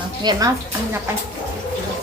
เอาเงียบมากอันนี้นับไป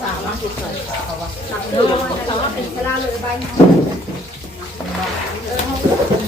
สามมากสุดเลยเอาวะ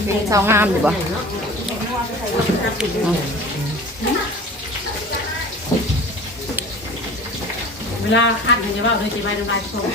เป็นสาวงามอยู่บ่เวลาคัดมันจะว่าเลยสิไปน้ำลายโชว์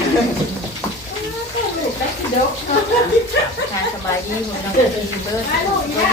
การสบายดีคุณน้องกินเบิร์ดคุณ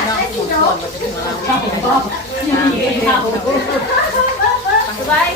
น้องหมุนก่อนมาจะถึงเรา สบาย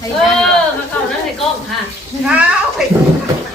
เอได้าเข้านั่นในกล้องค่ะข้าวไป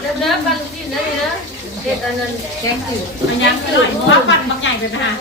เดิมเดิมบางที่นั่นนี่นะเด็ดอันนั้นแกงจืดมันยังคือยว่าปั่นบางใหญ่ไปไหมคะ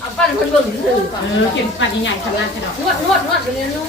เอาปั้นคนเบิ่งถือเออเขียนปั่นใหญ่ๆขนาดนี้นวดนวดนวดเป็นนุ่ม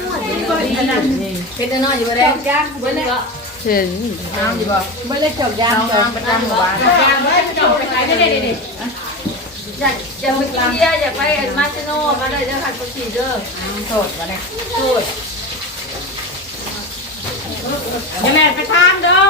นวดนี่ก็ดีขนนี้เป็นน้อยอยู่บ่ได้ย่างเบิ้ลก็ถึงน้ำอยู่บ่ไม่ได้จบยางจบประจำหมู่บ้านยางไม่จบไปขายได้เด็ดเด็ด อยากอยากไปกินเบียร์อยากไปมาชโนมาเลยเด้อค่ะกุชีเด้อโสดมาเนี่ยสูตรอย่าแหลกไปทานเด้อ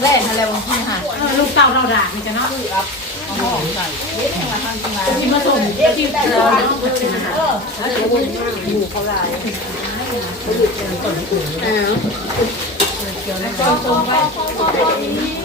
แล่นอะไรบางทีค่ะลูกเต่าเราด่ามันจะเนาะเอาหอมใส่เด็ดให้มาทำจริงมาที่มาส่งที่เราเน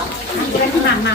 าะเป็นขนาดมั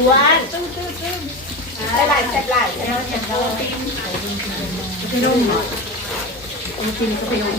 นหวานหลายแซ่บหลายไปนุ่มโอตินก็ไปนุ่ม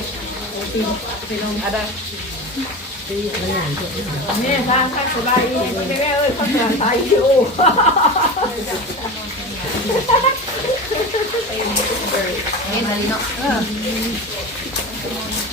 โอตินไปนุ่มอะไรนี่ทางข้างสบายดีแม่แม่เอ้ยข้างสบายอยู่เห็นอะไรเนาะ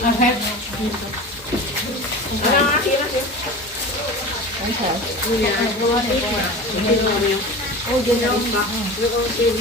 โอเคเอามาทีมาทีน้ำแข็งโอ้ยน้องบักเดี๋ยวเอาตีน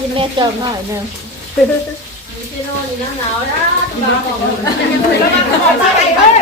กินแม่เจิมหน่อยนึงมีชโนนี่น้ำหนาวนะบักของแล้วมันขอใส่เอ้ย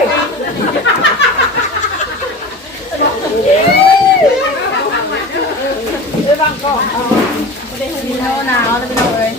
มีโนหนาวแล้วพี่น้องเอ้ย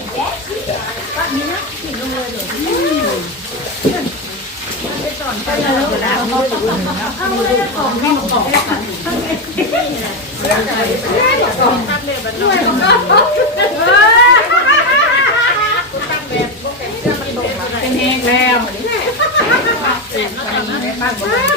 เป็นแห้งแล้ว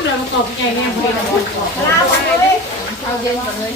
เราประกใจแน่พอแล้วเอาเย็นก่อนเลย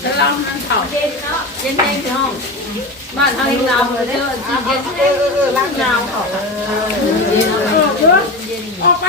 แล้วเรานั่งเผาเย็นเนาะเย็นแห้งพี่น้องบ้านเฮาเองหนาเลยเด้อที่เย็นแห้งล้างนาวเขาเย็น อาเลยออกไป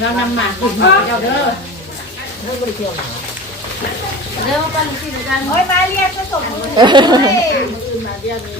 เรานำหมากกลุ่มเจ้าเด้อเด้อมาปั้นกินกันโอ้ยมาเรียกผสม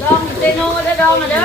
ดองเซโนเด้อดองมาเด้อ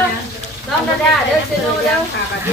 ดองดาดาเด้อเซโนเด้อ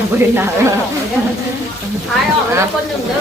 ไม่ได้หนาวขายออกแล้วคนหนึ่งเด้อ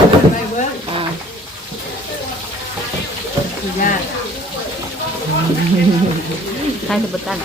ใช่สมตัน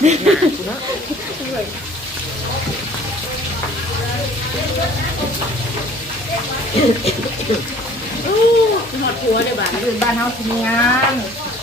หอดหัวเดี๋ยวบ้านอื่นบ้านเฮาทำงาน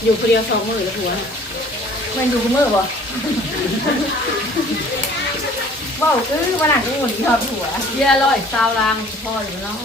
อยู่คนเดียวสองมือแล้วหัวไม่ดูมือบ่ว้าวคือวันนั้นกูหนีทอดหัวเบียร์ร้อยซาวรางพออยู่เนาะ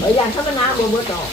เฮ้ยยันถ้ามันน้ำบ่เบิดดอก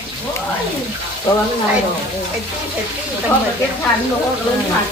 เพราะว่ามันน้ำดอกไอ้ตี้ไอ้ตี้แต่พอมันเป็นพันโลลงพัน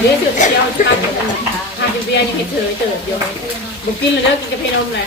เดี๋ยวจุดเดียวทานทานอยู่เบียร์ยังเห็นเฉยเติร์ดเดี๋ยวบุกินเลยเด้อกินกาแฟนมเลย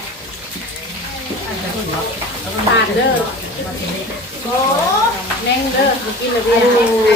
ทานเด้อโอ้แมงเด้อบุกินเลยเบีย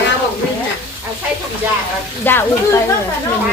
ร์อาบอกนี่น่ะเอาใช้ถุงยางด่าอุ่นไปเลย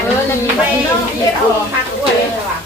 เออแล้วมีไปเรียกเอาพักด้วยเลยว่ะ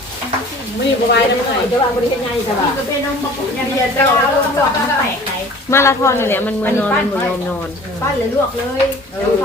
ไม่มีบวายน้ำหน่อยจะว่าบริเวณใหญ่ใช่ป่ะเรียนเราเอาลงหลอดมันแตกไหน มาราธอนเนี่ยมันมือนอนมันมือยอมนอนปั้นเลยลวกเลยเออ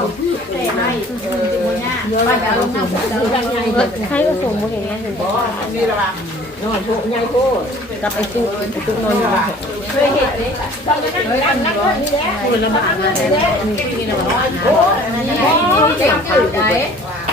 แตกให้เออปั้นเอาลงน้ำใหญ่ให้ผสมบ่เห็นไหมเห็นบ่นี่ละว่ะนอนโพใหญ่โพกับไอ้ตุ๊กไอ้ตุ๊กนอนอยู่เคยเห็นเลยเฮ้ยอันนั้นนี่แหละคนละบาทมาแต่นี่นะบอกโอ้เจ๋งจืดไหน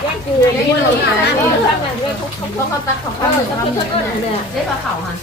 แยกจืดนี่เราอ่านนี่ทำงานด้วยเขาเขาเขาตักเขาเขาเขาเขาเนี่ยได้ปลาเข่าค่ะ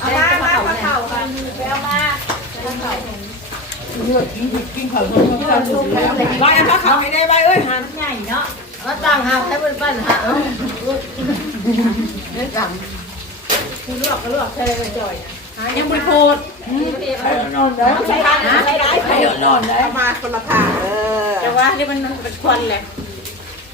เอามามาปลาเข่าค่ะไปเอามา ร้อยอันก็เขาให้ได้ใบเอ้ยใหญ่เนาะมาตั้งหาให้เพิ่นปั้นหาเรื่องจังลวกก็ลวกใส่ไปจ่อยยังบริโภคนอนได้ใช้ได้ใช้นอนได้มาคนละผ่าเออแต่ว่านี่มันเป็นควันแหละ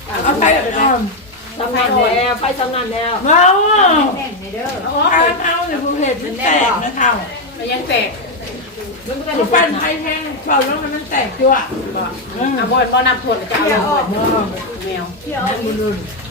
เอาไปนอนทำงานแล้วไปทำงานแล้วเมาเอาเอาเนี่ยผมเห็นมันแตกนะเท่ามันยังแตก ลูกปั้นไอ้แห้งชอบแล้วมันแตกจ้วอะบ่บ่น้ำพ่นจะเอาลงก่อนแมว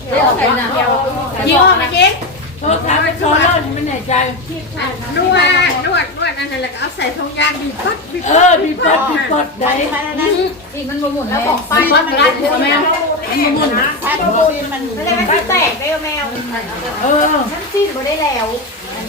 ได้ออกไปนะยิงออกมาเจ๊โทษทำไปโชว์แล้วไม่แน่ใจนวดนวดนวดนั่นแหละเอาใส่ทงยางบีบปั๊บบีบเออมีบปัดมีบปัดได้อีกมันหมุนแล้วบอกไปมันไม่ได้แมวมันหมุนแพ้ประมันไม่ได้มันแตกได้แมวเออซีดบ่ได้แล้ว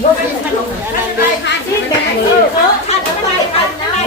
บ่เป็นขนมอะไรพาซีดแบบเออเออคัน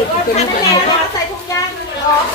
น้ำลายคันน้ำลายคันน้ำลายแล้วใส่ถุงยางออก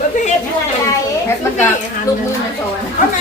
ก็คือเฮ็ดอะไรแพทมันก็ลูกมือมาโชว์เอาแม่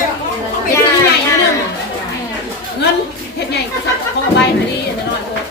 เอาไปใหญ่ๆนึงเงินเฮ็ดใหญ่ก็สักของใบดีอันน้อยโพด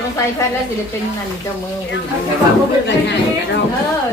ต้องใส่แพทแล้วจะเป็นนั่นเจ้ามืออื่นไม่ว่าบ่เป็นไรใหญ่กระดองเออ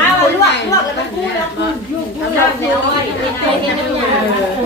เอาลวกลวกแล้วมันพูดแล้วพูดยุ่งพูดแล้วเดี๋ยวไว้เฮ็ดให้มันใหญ่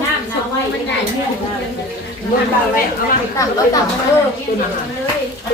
น้ำเอาไว้มันใหญ่เมื่อเราไว้เอาไว้ตั้งแล้วตั้งมันเออ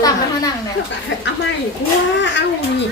ตั้งมันเขานั่งเนี่ยเอาไม่ว้าเอานี่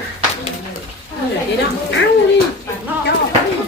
เดี๋ยวเอานี่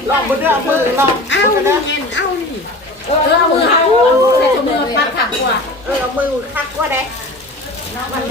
ลองบ่ได้อามือลองเอานี่เย็นเอานี่เออเอามือเอาใส่ถุงมือปัดขักกว่าเออเอามือคักกว่าได้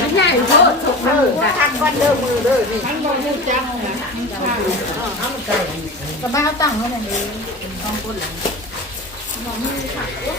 มันใหญ่โพดถุงมือคักกว่าเด้อมือเด้อนี่ก็ไม่เขาตั้งเขาเนี่ยมือขักกว่า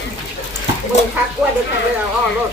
มือคักกว่าเด้อค่ะเวลาอ้อรถ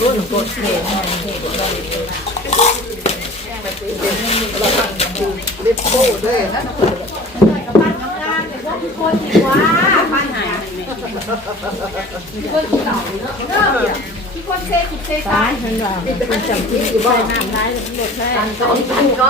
รุ่นกดเห็นลิปโป้เด้อตายมันว่าเป็นจังที่อยู่บ้านน้ำร้ายมันหมดแล้วตั้งก็ตั้งก็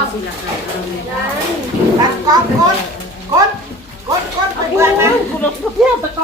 ตัดกอบกดกดกดกด เพื่อนนะมันจะจบไปท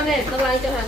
ำเนี่ยต้องไรจะหัน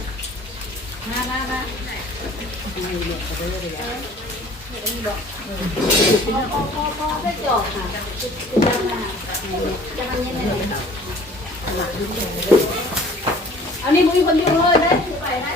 อันนี้มึงคนเดียวเลยได้ไปได้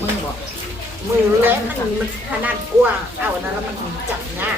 มือ มือเล็กมันมันขนาดกว้างเอาอันนั้นแล้วมันจับหน้า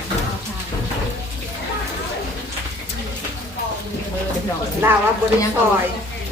เราว่าบริซอย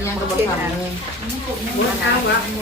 ยังกระบอกทำเลยบดเอา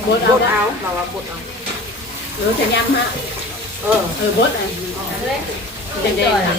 บดเอาเราว่าบดเอาหรือจะยำฮะเออเออบดอะเด็กๆค่ะ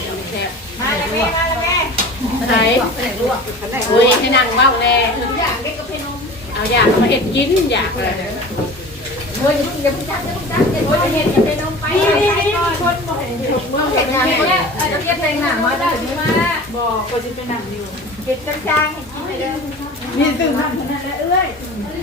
มาแล้วแม่มาแล้วแม่ไหนอะโอ้ยให้นั่งว่าวแน่เอาอยากมาเห็ดกินอยากเลย เฮ้ยอย่าพึ่งจับอย่าพึ่งจับอย่าพึ่งเห็นอย่าไปนมไปนี่นี่คนบอกเห็นเมื่อเห็นงานเนี่ยจะเรียกเพลงหนังมาได้ไหมมามีตื่นทำขนาดนั้นเอ้ย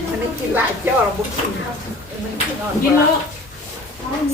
มันไม่กินหลายเจ้าเราบุกกินกินลูก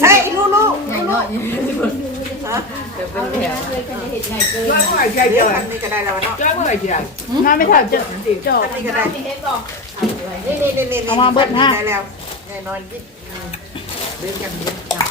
ใช่ลูกลูใหญ่น้อยนี่เดี๋ยวเป็นแถวร้อยกว่าใจเดียวอันนี้ก็ได้แล้วเนาะจ้าเมื่อไหร่จีน้าไม่ถ่ายจะจบอันนี้ก็ได้นี่นี่นี่นี่เอามาเบิ้ลห้าได้แล้ว น่นอนยิ่งเรื่องอย่างนี้เนาะ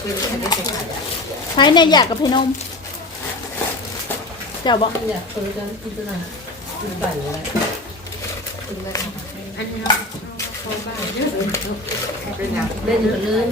เป็นแค่นี้เองใช้ในอยากกับพี่นมเจ้าบอกเนี่ยคนจะกินตัวไหนกินไก่เลยกินเลยเป็นอย่างเล่นอยู่เลย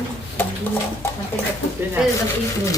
มันเป็นกับเป็นกับอีกหนึ่ง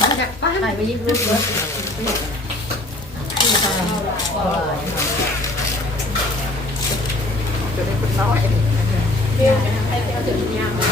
มันจากป้าไหนไปยิบลูก รถจะได้เป็นน้อย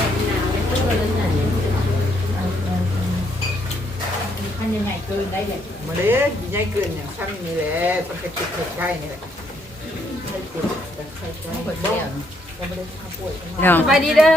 มันยังไงเกินได้เลยมาเลยยิ่งใหญ่เกินอย่างชั้นนี้แหละมันเป็นติดใกล้นี่แหละให้ติดแต่ใกล้ๆบ้องพี่น้องไปดีเด้อ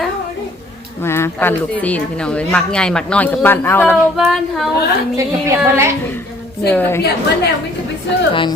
มาปั้นลูกซีนพี่น้องเอ้ยมักใหญ่มักน้อยก็ปั้นเอาแล้วบ้านเฮาจะมีเปียกมาแล้วเลยเปียกมาแล้วไม่จะไปซื้อทาง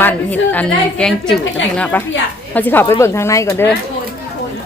ปั้นเห็ดอันแกงจืดจังเนาะปะเขาสิเข้าไปเบิ่งทางในก่อนเด้อ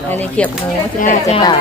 อันนี้เขียบหมูสิแต่จะตา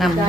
นำเ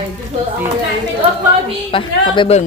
ออพอมีไปเขาไปเบิ่ง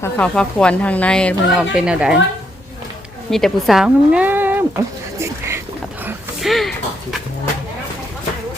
พาเขาพาควรทางในเพิ่นว่าเป็นแนวใดมีแต่ผู้สาวงามๆเอ้า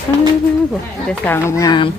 อ้าวแต่สาวงามๆ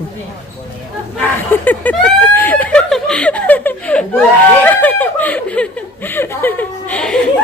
เบื่อดิ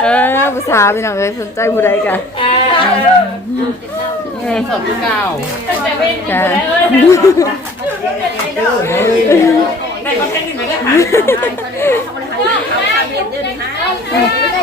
เออภาษาพี่น้องเอ้ยสนใจผู้ใดกันสดเก่าจ้าเด้อเฮ้ย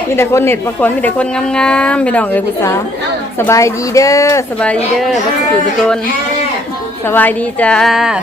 มีแต่คนเน็ตบางคนมีแต่คนงามๆพี่น้องเอ้ยภาษาสบายดีเด้อสบายดีเด้อวัดสุทุกคน สบายดีจ้า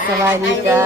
สบายดีจ้า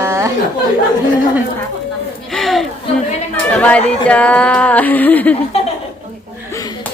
สบายดีจ้า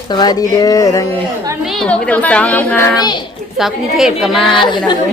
สบายดีเด้อทางนี้มีแต่ผู้สาวงามๆสาวกรุงเทพก็มาเลยพี่น้องเอ้ย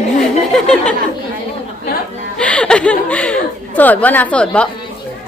โสดบ่นะโสดบ่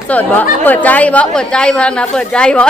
โสดบ่เปิดใจบ่เปิดใจบ่นะ เปิดใจบ่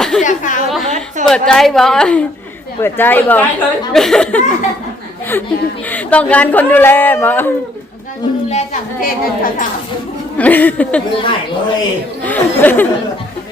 เปิดใจบ่เปิดใจบ่ต้องการคนดูแลบ่ ดูแลจากประเทศนั้นค่ะมือใหม่เลย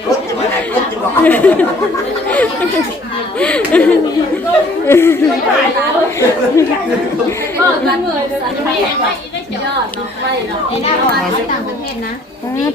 รถจะมาไหนรถจะบอกไอ้หน้าบอกว่าต่างประเทศนะ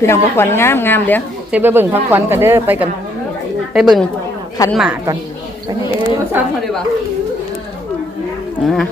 พี่น้องพักผ่อนงามงามเดี๋ยวสิไปเบิ่งพักผ่อนกันเด้อไปกัน ไปเบิ่งคันหมาก่อนไปเด้อชอบเขาดีป่ะอ่า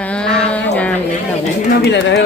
อ่างามเลยครับน้องพี่เลยเลย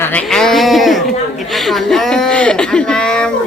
อะไรเออกินตะก่อนเลยอันน้ำ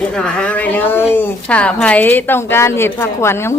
นี่หน่อยฮะอะไรเลยถ้าไผต้องการเห็ดผักขวัญงา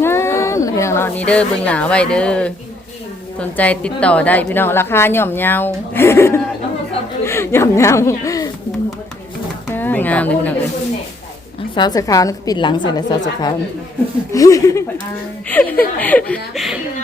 มๆพี่น้องเนาะนี่เด้อเบิ่งหน้าไว้เด้อสนใจติดต่อได้พี่น้องราคาย่อมเยาย่อมเยาอ่างามเลยพี่น้องเอ้ยอะ สาวสขาวนี่ก็ปิดหลังใส่แล้วสาวสขาวนี่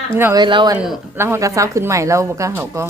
พี่น้องเอ้ยเราอันเราหัวกระเซ้าขึ้นใหม่เราบ่กล้าเข้ากล้อง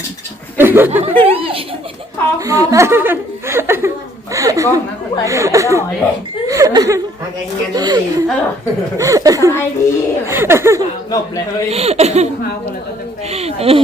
ทางไงเงี้ยเลยหลบเลยเฮ้ยข้าวคนละตัวจะแป้ง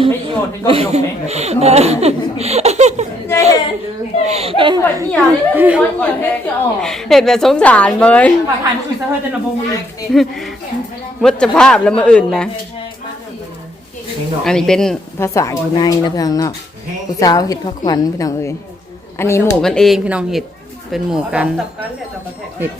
ไม่โยนให้ก็ยกแป้งเลยคนเห็นแบบสงสารเลยมาทานอื่นซะเฮ้ยจะระบงเลยวัจภาพแล้วมาอื่นนะ อันนี้เป็นภาษาอยู่ในนะพี่น้องเนาะผู้สาวเห็ดพักขวัญพี่น้องเอ้ยอันนี้หมู่กันเองพี่น้องเห็ดเป็นหมู่กันเห็ด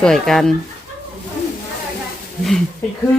สวยกันไปครึ่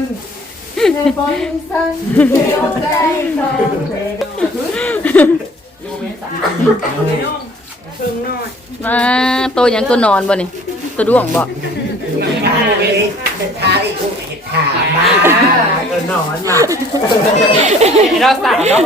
งมาตัวหยังตัวนอนบ่นี่ตัวด้วงบ่เห็ดขาอีกเห็ดขาบ้าเออนอนมาเราสาวเราไ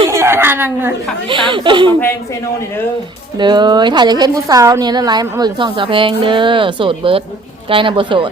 ม่ได้ทานังเงินขับตามสองแพงเซโนนี่เด้อเด้อถ้าจะเห็นผู้สาวเนี่ยละลายมาเบิ่งช่องสาวแพงเด้อโสดเบิดไกลนะบ่โสด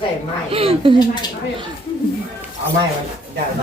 ใส่ไม้เอาไม้มาได้ไหม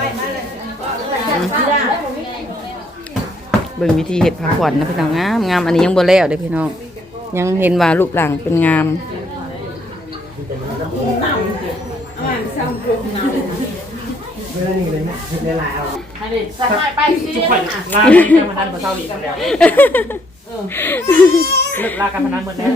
เบิ่งวิธีเห็ดผักขวัญนะพี่น้องงามงามอันนี้ยังบ่แล้วเด้อพี่น้อง ยังเห็นว่ารูปร่างเป็นงามเรื่องนี้เลยนะเวลาเอาจุกข่อยลาการพนันเมาเศร้าอีกแล้วเลิกลาการพนันหมดแล้ว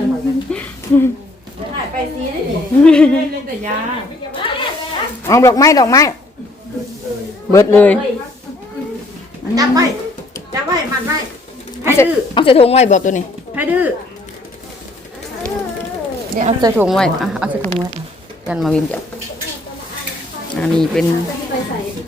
ไปซีได้ดิเล่นแต่ยาเอาดอกไม้ดอกไม้ เบิดเลยจับไว้จับไว้มัดไว้เอาใส่เอาใส่ถุงไว้บอกตัวนี้ให้ดื้อเนี่ยเอาใส่ถุงไว้อะเอาใส่ถุงไว้กันมาวินเดี๋ยวอันนี้เป็น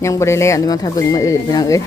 ยังบ่ได้แล้วอันนี้มันถ้าเบิ่งมืออื่นพี่น้องเอ้ย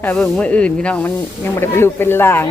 ถ้าเบิ่งมืออื่นพี่น้องมันยังบ่ได้เป็นรูปเป็นหลาง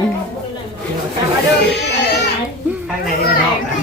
ข้างในนี่นอกนะ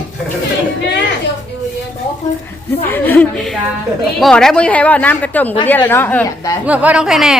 บ่ได้บ่มีใครว่น้ำกระจมกูเรียกแล้วเนาะเออเมื่อว่าน้องใครแน่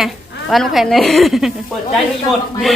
ว่าน้องใครแน่เปิดใจมีหมดหมด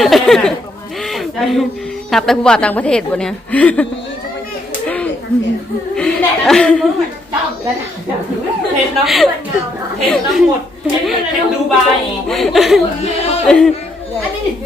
ครับแต่ผู้บ่าวต่างประเทศบ่เนี่ยเห็นน้ำเห็นน้ำหมดเห็นเห็นดูไบ เ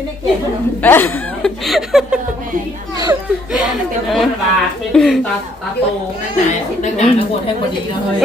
ป็นคนตาเป็นตาตาโตนั่นไหนนั่นไหนนักบวชให้พอดีแล้วเฮ้ย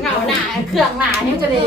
เหงาหนาเครื่องหนานี่จะได้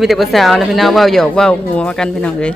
มีแต่ภาษาวนะพี่น้องเว้าหยอกเว้าหัวมากันพี่น้องเอ้ย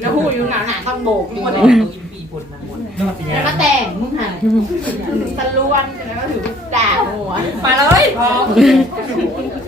แล้วหูอยู่หนาหนาต้องโบกอยู่หมดตัวอินปีบนมาหมดมาแต่งมึงหันตะลวนแล้วก็ถือด่าหัวมาเลยพอเ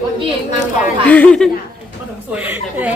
มื่อกี้มาขอผ่า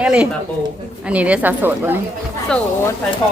อันนี้ตาปูอันนี้ได้สาวโสดบ่นี่โสดไปพอ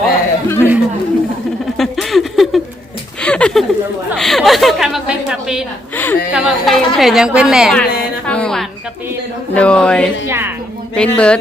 คามาเป็นกะปิคามาเป็นเห็นยังเป็นแหน่ข้าวหวานกะปิโดยอย่างเป็นเบิร์ด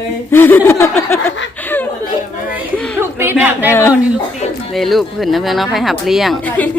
ลูกติดแบบได้บ่นี่ลูกติดเลยลูกเพิ่นนะเพื่อนเนาะให้หับเลี้ยง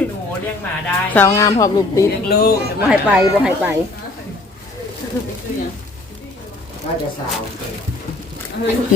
หนูเลี้ยงหมาได้สาวงามพอบลูกติดเลี้ยงลูกบ่ให้ไปบ่ให้ไป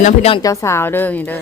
น้องพี่น้องเจ้าสาวเด้อนี่เด้อ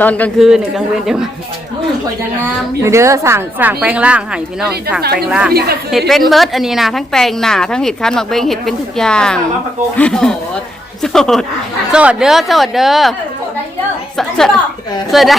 ตอนกลางคืนนี่กลางเว้นเดี๋ยวนี่เด้อสั่งสั่งแปลงร่างให้พี่น้องสั่งแปลงร่าง เห็ดเป็นเบิร์ดอันนี้นะทั้งแปลงหน้าทั้งเห็ดคันหมักเบงเห็ดเป็นทุกอย่างว่าปะโกงโสดโสดโสดเด้อโสดเด้อโสดโสดโสดได้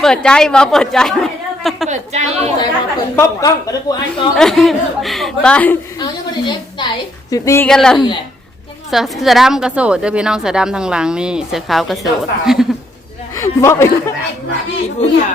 เปิดใจบ่เปิดใจเปิดใจป๊บกล้องก็ได้กูไอ้กล้องไปเอายังไม่ได้เด็กไหนสิตีกันเลย เสือเสือดำก็โสดเด้อพี่น้องเสือดำทางหลังนี่เสือขาวก็โสดบอกไปผู้สาว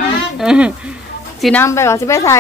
สีน้ำไปก่อนสิไปใช้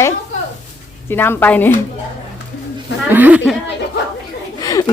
สีน้ำไปนี่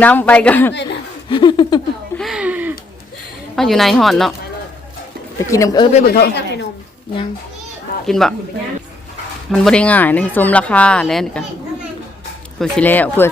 น้ำไปก่อนว่าอยู่ในห่อนเนาะไปกินน้ำเออไปเบิ่งเขายังกินบ่มันบ่ได้ง่ายเลยสมราคาแล้วนี่กันเพื่อสิแล้วเพื่อ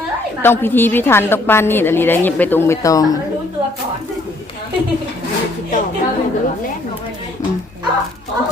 ต้องพิธีพิธันต้องป้านนี่อันนี้ได้เงียบไปตรงไปตองอืม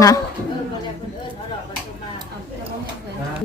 นะ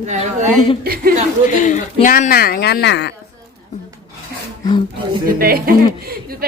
ไหนเคยจับดูตัวเองงานหนางานหนา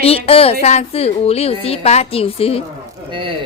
อีเออซานซื้ออูริวซีป้าจิวซื้อเออ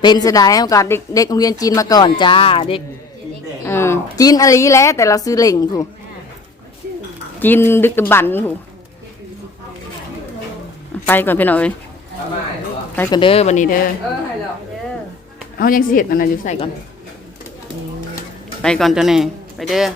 เป็นสดายเอาก่อนเด็กเด็กโรงเรียนจีนมาก่อนจ้าเด็กเออจีนอะไรแล้วแต่เราซื้อเหล่งถูก จีนดึกดำบันถูกไปก่อนพี่น้องเอ้ยไปก่อนเด้อวันนี้เด้อเอายังสิเห็ดอันนั้นอยู่ใส่ก่อน ไปก่อนตัวนี้ไปเด้อ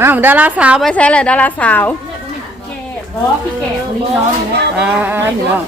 อ้าวดาราสาวไปใส่เลยดาราสาวอ่าพี่น้อง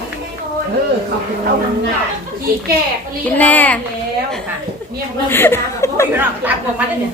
ขี่แก่กินแน่แล้ว ค่ะเนี่ยเริ่มจะมาแบบโอ้ยรักกว่ามันเนี่ย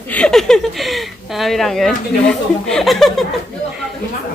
อ่าพี่น้องเอ้ยเดี๋ยวมาส่งมา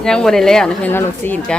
ยังบ่ได้แล้วนะพี่น้องลูกซีนจ้ะ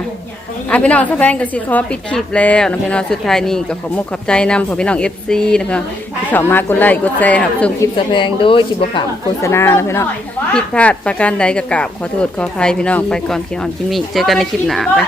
อะพี่น้องสะแพงก็สิขอปิดคลิปแล้วนะพี่น้องสุดท้ายนี้ก็ขอมกขอบใจนำพ่อพี่น้อง FC นะพี่น้องที่เข้ามากดไลค์กดแชร์ครับชมคลิปสะแพงโดยที่บ่ขามโฆษณานะพี่น้องผิดพลาดประการใดก็กราบขอโทษขออภัยพี่น้องไปก่อนพี่น้องกินมีเจอกันในคลิปหน้าไป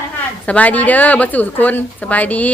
สบายดีเด้อบ่สู่ทุกคนสบายดี